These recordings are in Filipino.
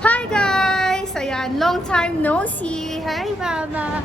Hi guys! Ayan, long time no see. Hi Mama!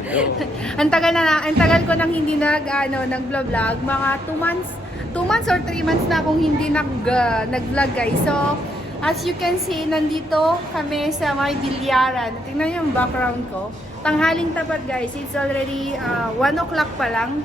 ang tagal na, na- ang tagal ko nang hindi nag ano, nag-vlog, mga 2 months, 2 months or 3 months na akong hindi nag uh, nag-vlog guys. So, as you can see, nandito kami sa may bilyaran. Tingnan niyo yung background ko. Tanghaling tapat guys. It's already uh, 1 o'clock pa lang.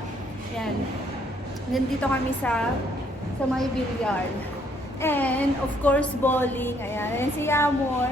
Yan. Nandito kami sa sa may bilyar. And, of course, bowling. Ayan. Ayan si Amor.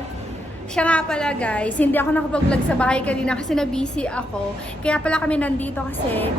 Siya nga pala guys, hindi ako nakapag-vlog sa bahay kanina kasi na-busy ako. Kaya pala kami nandito kasi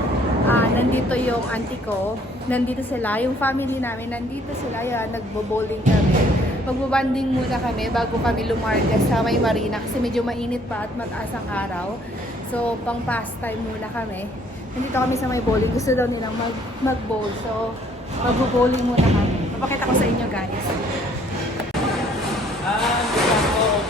ah, nandito yung auntie ko. Nandito sila, yung family namin, nandito sila. Yan, nagbo-bowling kami. Magbabanding muna kami bago kami lumarga sa may marina kasi medyo mainit pa at mataas ang araw. So, pang pastime muna kami. Nandito kami sa may bowling. Gusto daw nilang mag, mag-bowl. So, magbo-bowling muna kami. Papakita ko sa inyo guys.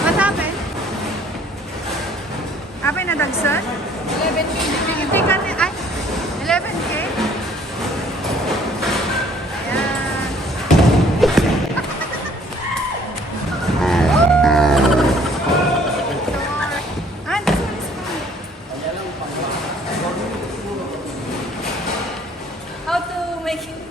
What happened? Happened na dagsan? 11K. Hindi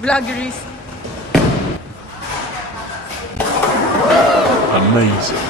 Vloggeries. Amazing.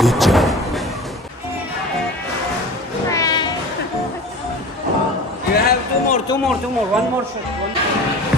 Good job. You have two more, two more, two more. One more shot. One.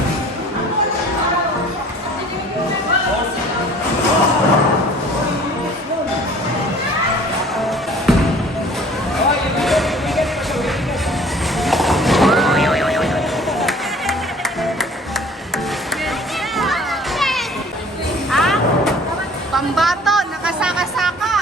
Pambato, nakasaka-saka.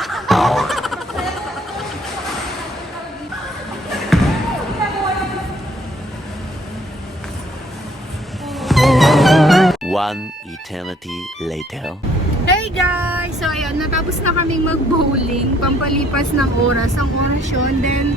One eternity later. Hey guys! So ayan, natapos na kaming mag-bowling, pampalipas ng oras. Ang oras yun, then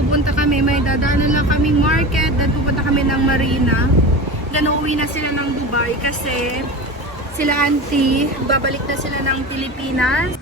pupunta kami, may dadaanan lang kaming market, then pupunta kami ng marina. Then uuwi na sila ng Dubai kasi sila auntie, babalik na sila ng Pilipinas.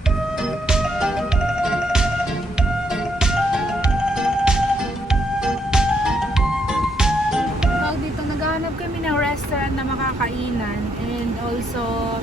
So dito, naghahanap kami ng restaurant na makakainan and also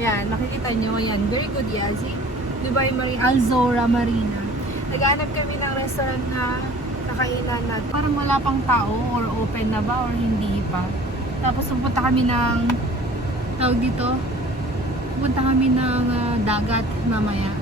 Ayan, makikita nyo, yan. Very good. See? Dubai Marina, Alzora Marina. Naghanap kami ng restaurant na kakainan natin. Parang wala pang tao or open na ba or hindi pa. Tapos pupunta kami ng tawag dito. Pupunta kami ng ah, dagat mamaya.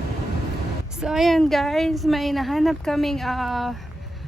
So ayan guys, may nahanap kaming ah,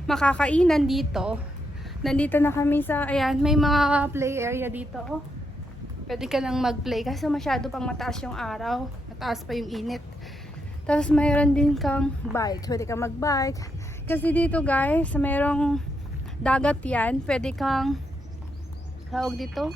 makakainan dito. Nandito na kami sa, ayan, may mga play area dito. Oh. Pwede ka nang mag-play kasi masyado pang mataas yung araw. Mataas pa yung init. Tapos mayroon din kang bike. Pwede kang mag-bike. Kasi dito guys, mayroong dagat yan. Pwede kang tawag dito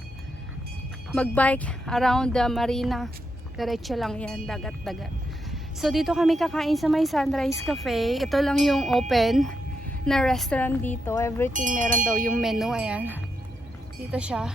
mag-bike around the marina. Diretso lang yan, dagat-dagat. So dito kami kakain sa may Sunrise Cafe. Ito lang yung open na restaurant dito. Everything meron daw yung menu. Ayan. Dito siya.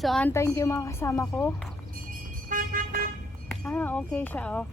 So, antayin ko yung mga kasama ko. Ah, okay siya, oh.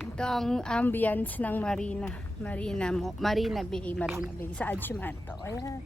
Ito ang ambience ng marina. Marina mo. Marina Bay. Marina Bay. Sa Adjumanto. Ayan.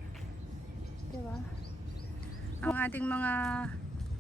Diba? Ang ating mga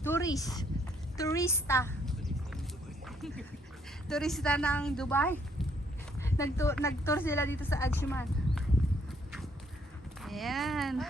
tourist. Turista. Turista ng Dubai. Nag-tour, nag-tour sila dito sa Adjuman. Ayan.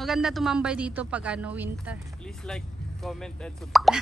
Maganda tumambay dito pag ano, winter. Please like, comment, and subscribe.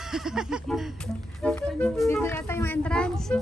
Dito yata yung entrance.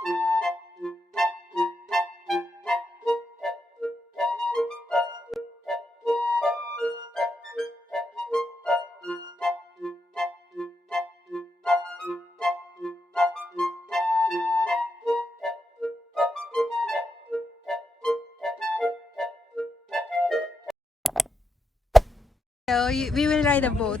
We will ride a boat.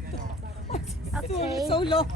Okay. So low.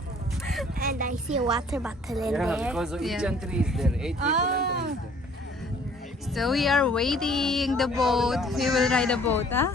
And I see a water bottle in Yeah, there. because each Yeah. entry is there. Eight people Ah. entry is there. So we are waiting the boat. We will ride a boat, huh?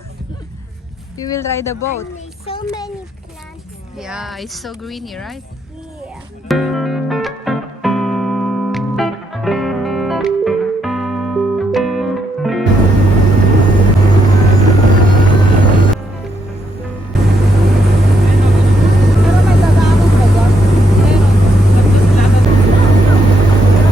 We will ride a boat. And there's so many plants. Yeah, it's so green here, right?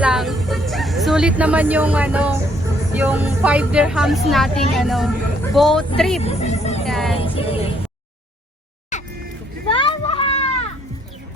Lang. Sulit naman yung ano, yung 5 dirhams nating ano, boat trip. Yan.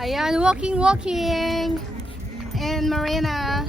Ayan, walking, walking. And Marina.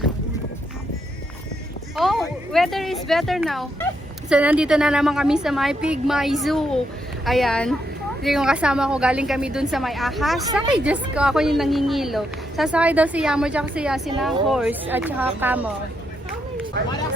Oh, weather is better now. So, nandito na naman kami sa my pig, my zoo. Ayan. Yung kasama ko, galing kami dun sa may ahas. Sakay, Diyos ko, ako yung nangingilo. Sasakay daw si Yamo, tsaka si Yasin ng horse, at tsaka camel.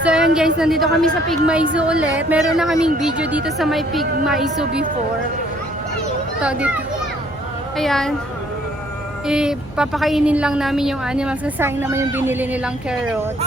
So yun guys, nandito kami sa Pig My Zoo ulit. Meron na kaming video dito sa may Pig My Zoo before. So, dito. Ayan. Ipapakainin lang namin yung animals. Sayang naman yung binili nilang carrots.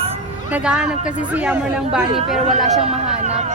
Naghahanap kasi si Yammer ng bunny pero wala siyang mahanap.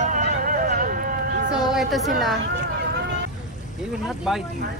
So, ito sila. He will not bite you. Wait.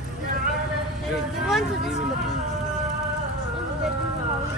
The ones with the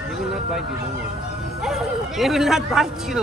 He will, not bite you, don't worry. He will not bite you.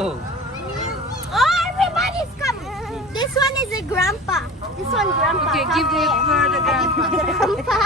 Oh, everybody's coming. This one is a grandpa. This one grandpa. Okay, give the her the grandpa. grandpa.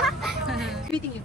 Beating you.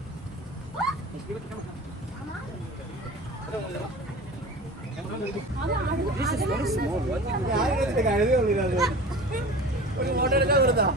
This is very small. What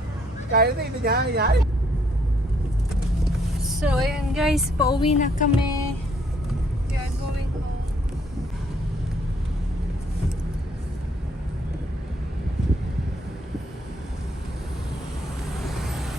you do? So, ayan guys, pauwi na kami. We are going home.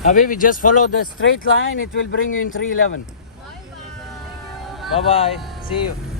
Habibi, just follow the straight line. It will bring you in 311. Bye-bye. Bye bye. See you.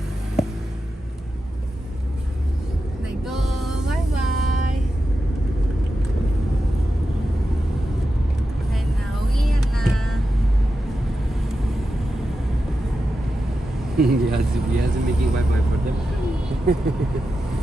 he, has, he hasn't making Wi-Fi for them.